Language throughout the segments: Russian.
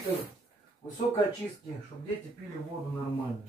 фильтр высокой очистки, чтобы дети пили воду нормально.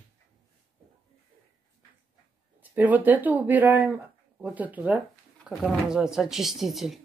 Теперь вот эту убираем. Вот эту, да? Как она называется? Очиститель.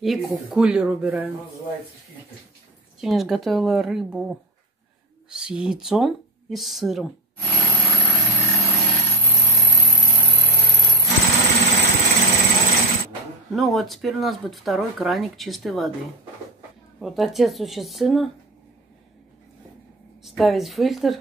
И ку- кулер убираем. Называется фильтр. Тиня готовила рыбу с яйцом и с сыром. Ну вот, теперь у нас будет второй краник чистой воды. Вот отец учит сына ставить фильтр.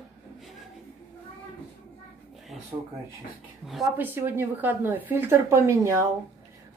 Высокой очистки. Папа сегодня выходной. Фильтр поменял.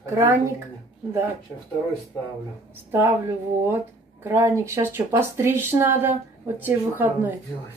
Краник, да, Сейчас второй ставлю. ставлю, вот. Краник. Сейчас что, постричь надо? Вот тебе выходной. Сделать.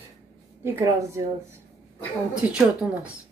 И кран сделать. Он течет у нас.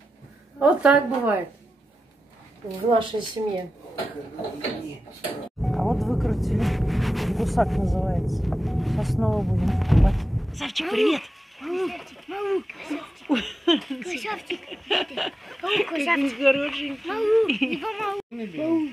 Вот так бывает. В нашей семье. А вот выкрутили. Гусак называется. Сейчас снова будем покупать. Савчик, привет! Красавчик. Бау, красавчик. хорошенький. Бау, не помогу. Бау,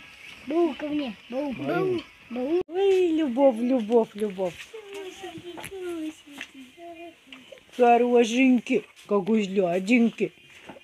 бау ко мне. Бау, бау, бау. Ой, любовь, любовь, любовь. Хорошенький. Какой сладенький.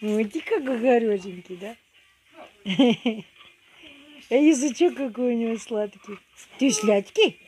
Ой, ты какой хорошенький, да? А язычок какой у него сладкий. Ты сладкий?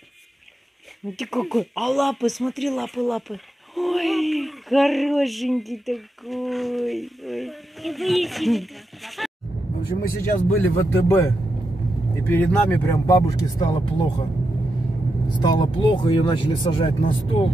Ну ты какой. А лапы, смотри, лапы, лапы. Ой, хорошенький такой. Ой. В общем, мы сейчас были в АТБ. И перед нами прям бабушке стало плохо. Стало плохо, ее начали сажать на стол.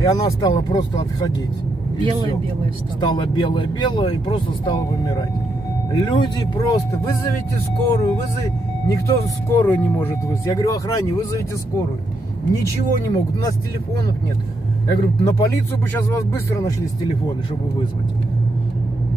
И она стала просто отходить. Белая-белая стала. Стала белая-белая и просто стала вымирать. Люди просто, вызовите скорую, вызови... Никто скорую не может вызвать. Я говорю, охране, вызовите скорую. Ничего не могут, у нас телефонов нет. Я говорю, на полицию бы сейчас вас быстро нашли с телефона, чтобы вызвать.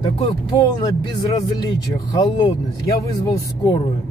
Такое полное безразличие, холодность. Я вызвал скорую.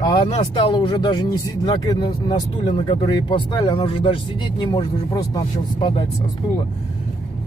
А она стала уже даже не сидеть на, на, на стуле, на который ей поставили, она уже даже сидеть не может, уже просто начал спадать со стула.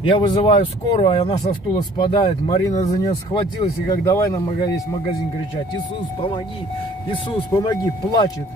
Я вызываю скорую, а она со стула спадает. Марина за нее схватилась и как давай на мага- весь магазин кричать. Иисус, помоги! Иисус, помоги! Плачет,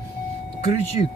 кричит.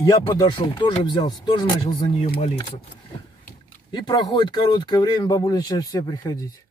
Я подошел, тоже взялся, тоже начал за нее молиться. И проходит короткое время, бабуля начинает все приходить.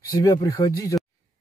В себя приходить,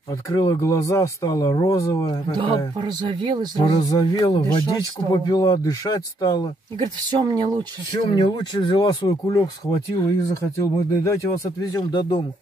открыла глаза, стала розовая Да, такая. порозовела. Порозовела, дышать водичку стала. попила, дышать стала. И говорит, все мне лучше. Все, стало». мне лучше взяла свой кулек, схватила и захотела. Мы, «Да давайте вас отвезем до дома.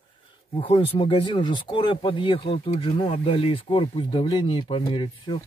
Выходим с магазина, уже скорая подъехала тут же. Ну, отдали ей скорую, пусть давление ей померить. Все.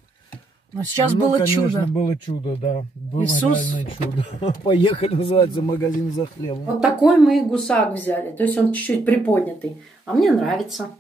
Но сейчас ну, было конечно, чудо. было чудо, да. Было Иисус. реальное чудо. Поехали, называется, магазин за хлебом. Вот такой мы и гусак взяли. То есть он чуть-чуть приподнятый. А мне нравится.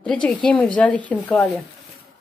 Смотрите, какие мы взяли хинкали.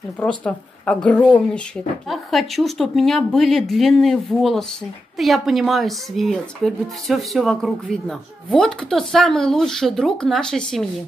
Ну просто огромнейшие такие. Я хочу, чтобы у меня были длинные волосы. Это я понимаю свет. Теперь будет все-все вокруг видно. Вот кто самый лучший друг нашей семьи.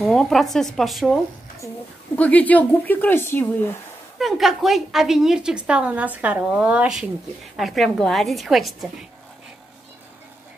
О, процесс пошел. Ну, какие у тебя губки красивые. Ну, какой авенирчик стал у нас хорошенький. Аж прям гладить хочется.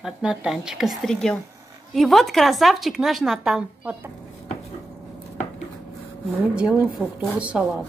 От Натанчика стригем. И вот красавчик наш Натан. Вот так. Мы делаем фруктовый салат.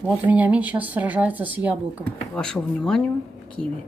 Вот Вениамин сейчас сражается с яблоком. Вашему вниманию, киви.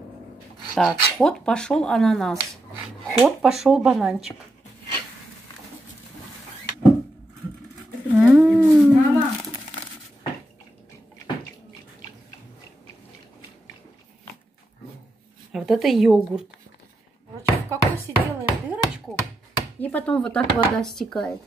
Так, ход пошел ананас. Ход пошел бананчик. А вот это йогурт. Короче, в кокосе делаем дырочку, и потом вот так вода стекает.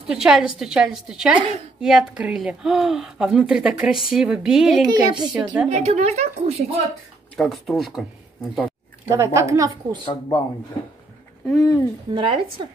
Стучали, стучали, стучали и открыли. А внутри так красиво, беленькое все, да? Это можно кушать? Как стружка. Вот так. Давай, как баунти. на вкус. Как баунти. М, Нравится?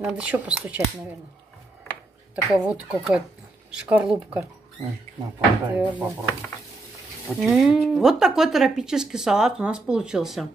Надо еще постучать, наверное. Такая вот какая шкарлупка. М, На, подай, Наверное. попробуй. Вот такой тропический салат у нас получился.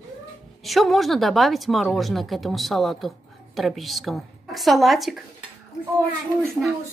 Еще можно добавить мороженое к этому салату тропическому. Как салатик. Вкусно.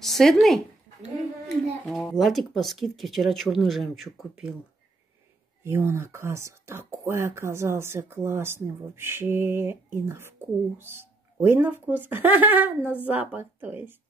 Сытный? О, Владик по скидке вчера черный жемчуг купил. И он, оказывается, такой оказался классный вообще. И на вкус. Ой, на вкус. На запах, то есть.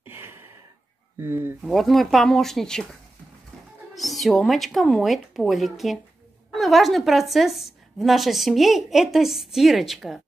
Вот мой помощничек. Семочка моет полики. Самый важный процесс в нашей семье – это стирочка.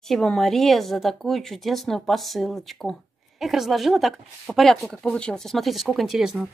Спасибо, Мария, за такую чудесную посылочку. Я их разложила так по порядку, как получилось. Смотрите, сколько интересного.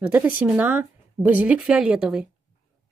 Вот это семена базилик фиолетовый.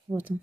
Вот он.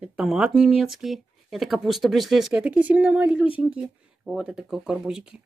Это томат немецкий. Это капуста брюссельская. Такие семена малюсенькие. Вот это карбузики.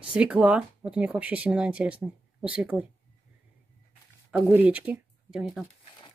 Свекла. Вот у них вообще семена интересные. У свеклы. Огуречки. Где у них там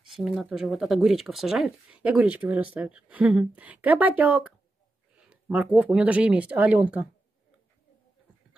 семена тоже? Вот от огуречков сажают. И огуречки вырастают. Кабачок. Морковка. У нее даже имя есть. Аленка.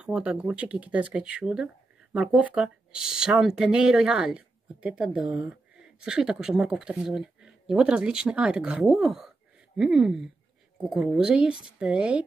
Вот огурчики. Китайское чудо. Морковка. Шантене Рояль. Вот это да. Слышали такое, что морковку так называли? И вот различные... А, это горох. М-м-м. Кукуруза есть. Так.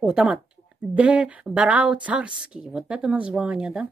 О, томат. Де Барау Царский. Вот это название, да?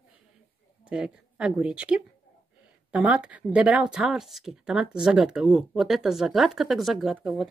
Так. Огуречки. Томат Дебрау Царский. Томат загадка. О, вот это загадка, так загадка. Вот.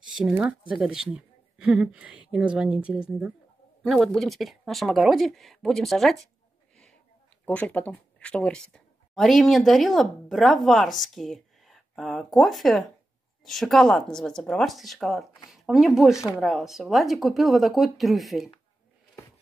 Семена загадочные. И название интересное, да? Ну вот, будем теперь в нашем огороде. Будем сажать. Кушать потом, что вырастет. Мария мне дарила броварский э, кофе. Шоколад называется, броварский шоколад. Он мне больше нравился. Владик купил вот такой трюфель.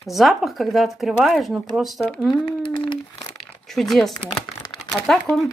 Запах, когда открываешь, ну просто м-м, чудесный. А так он...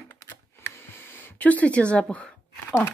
Чувствуете запах? А.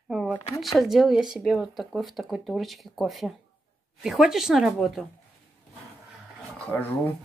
Вот. Ну, сейчас сделаю я себе вот такой в такой турочке кофе. Ты хочешь на работу? Хожу.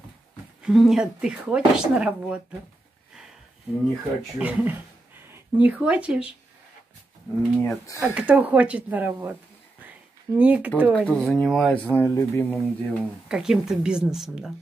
Нет, ты ходишь на работу. Не хочу. Не хочешь? Нет. А кто хочет на работу? Никто. Тот, кто не. занимается любимым делом. Каким-то бизнесом, да.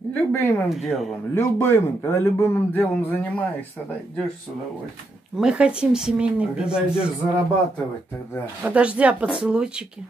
Любимым делом. Любым. Когда любимым делом занимаешься, тогда идешь с удовольствием. Мы хотим семейный А когда бизнес. идешь зарабатывать, тогда Подожди, а поцелуйчики?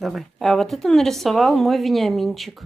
Давай. А вот это нарисовал мой Вениаминчик.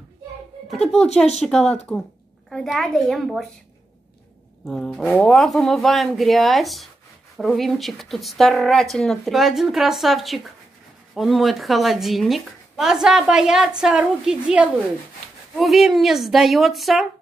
Ты получаешь шоколадку? Когда даем борщ. О, вымываем грязь. Рувимчик тут старательно трет. Один красавчик. Он моет холодильник. Глаза боятся, а руки делают. Рувим не сдается.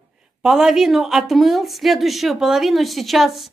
Половину отмыл, следующую половину сейчас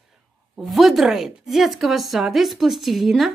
выдрает. С детского сада из пластилина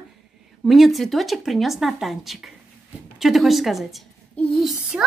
мне цветочек принес Натанчик. Что ты хочешь сказать? Еще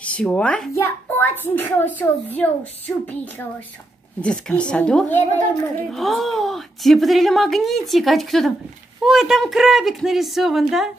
все. я очень хорошо сделал, супер хорошо. В детском саду. О, тебе подарили магнитик. А кто там? Ой, там крабик нарисован, да?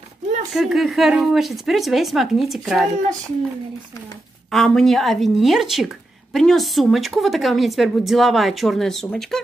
Какой хороший. Теперь у тебя есть магнитик крабик. А мне авенирчик принес сумочку. Вот такая у меня теперь будет деловая черная сумочка.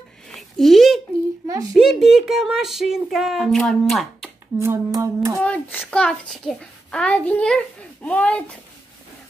И бибика машинка. Муа-муа. Муа-муа-муа. Моет шкафчики, а Венер моет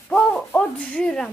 пол от жира.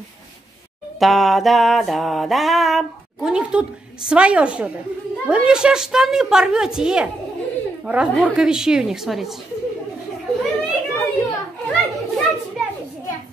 Та-да-да-да. У них тут свое что-то. Вы мне сейчас штаны порвете. э. Разборка вещей у них, смотрите.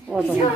Вот он.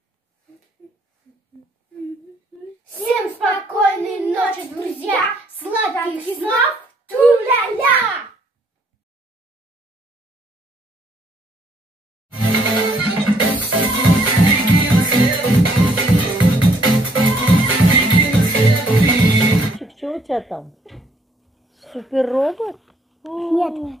Супер робот? Нет,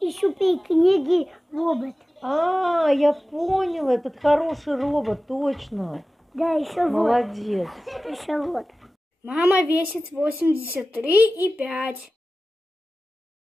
и шупи книги робот. А, я поняла, этот хороший робот, точно. Да, еще Молодец. Еще вот. Мама весит 83 и 5.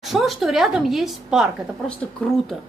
Хорошо, что рядом есть парк, это просто круто.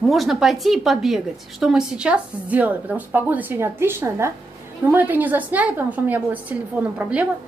Можно пойти и побегать, что мы сейчас сделали, потому что погода сегодня отличная, да? Но мы это не засняли, потому что у меня была с телефоном проблема.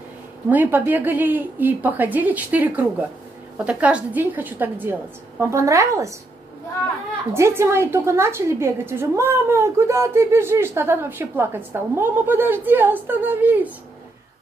Мы побегали и походили 4 круга. Вот я каждый день хочу так делать. Вам понравилось? Дети мои только начали бегать, уже, мама, куда ты бежишь? Тогда вообще плакать стал. Мама, подожди, остановись.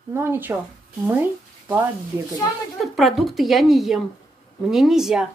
Но ничего, мы побегали. Этот продукты я не ем. Мне нельзя.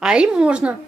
А им можно.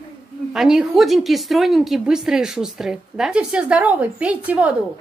Они худенькие, стройненькие, быстрые, шустрые. Да? Все здоровы, пейте воду.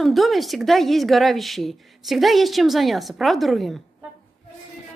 В этом доме всегда есть гора вещей. Всегда есть чем заняться. Правда, Рувим?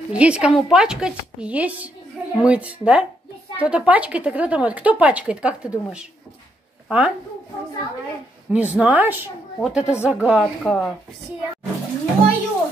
Есть кому пачкать, есть мыть, да? Кто-то пачкает, а кто-то моет. Кто пачкает, как ты думаешь? А? Не знаешь? Вот это загадка. Все. Мою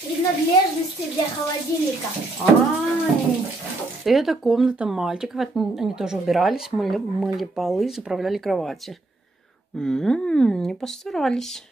принадлежности для холодильника. Ай, это комната мальчиков. Они тоже убирались, мыли, мыли полы, заправляли кровати. М, не постарались.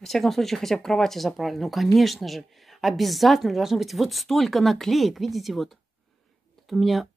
Во всяком случае, хотя бы кровати заправили. Ну, конечно же, обязательно должно быть вот столько наклеек. Видите, вот. Тут у меня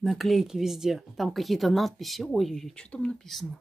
наклейки везде. Там какие-то надписи. Ой-ой-ой, что там написано?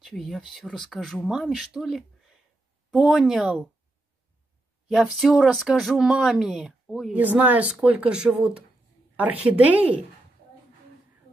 Что, я все расскажу маме, что ли? Понял. Я все расскажу маме. Ой, не знаю, сколько живут орхидеи,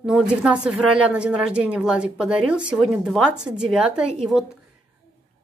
но 19 февраля на день рождения Владик подарил. Сегодня 29 и вот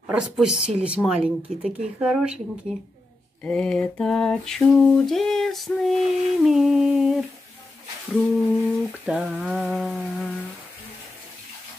распустились маленькие, такие хорошенькие. Это чудесный мир фрукта.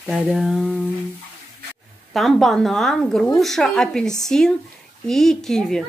Та-дам. Там банан, груша, апельсин и киви.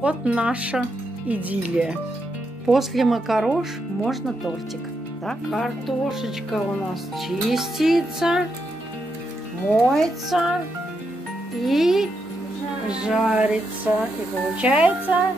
Вот наша идиллия. После макарош можно тортик. Так, картошечка у нас чистится, моется и жарится. И получается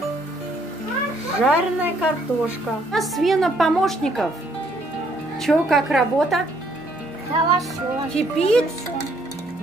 жареная картошка. А смена помощников. Че, как работа? Хорошо. Кипит?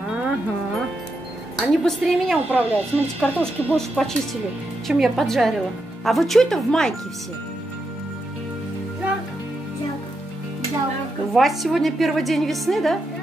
Ага. Они быстрее меня управляют. Смотрите, картошки больше почистили, чем я поджарила. А вы что это в майке все? Жарко. Жарко. Жарко. У вас сегодня первый день весны, да? Да.